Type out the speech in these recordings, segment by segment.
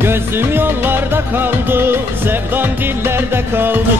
Gözüm yollarda kaldı, sevdam dillerde kaldı.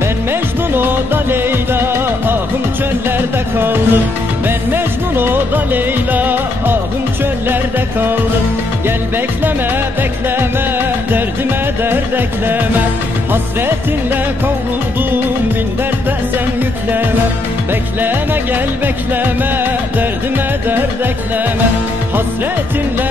Ben Mecnun o da Leyla, ahım çöllerde kaldı. Ben Mecnun o da Leyla, ahım çöllerde kaldı. Gel bekleme bekleme Derdime dert ekleme. Hasretinle kavruldum Bin dertte sen yükleme. Bekleme gel bekleme Derdime dert ekleme. Hasretinle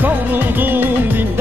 kavruldum Bin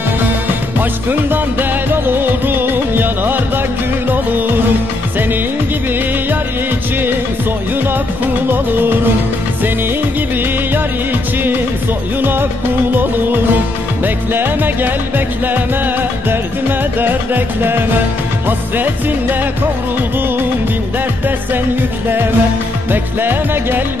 Aşkından del olurum, yanarda kül olurum. Senin gibi yar için soyuna kul olurum. Senin gibi yar için soyuna kul olurum. Bekleme gel bekleme, derdime dert ekleme. Hasretinle kavruldum, bin dertte sen yükleme. Bekleme gel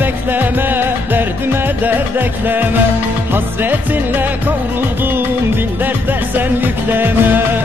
bekleme, derdime dert ekleme. Hasretinle kavruldum, sen yükleme.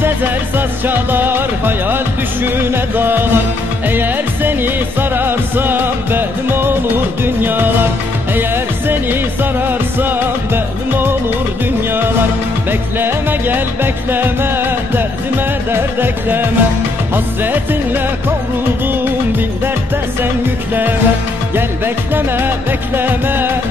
Sezer çalar Hayal düşüne dağlar. Eğer seni sararsam Benim olur dünyalar. Eğer seni sararsam Benim olur dünyalar. Bekleme gel bekleme Derdime dert ekleme. Hasretinle kavruldum Bin dertte sen yükleme. Gel bekleme bekleme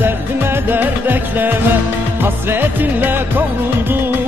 Derdime dert ekleme. Hasretinle kavruldum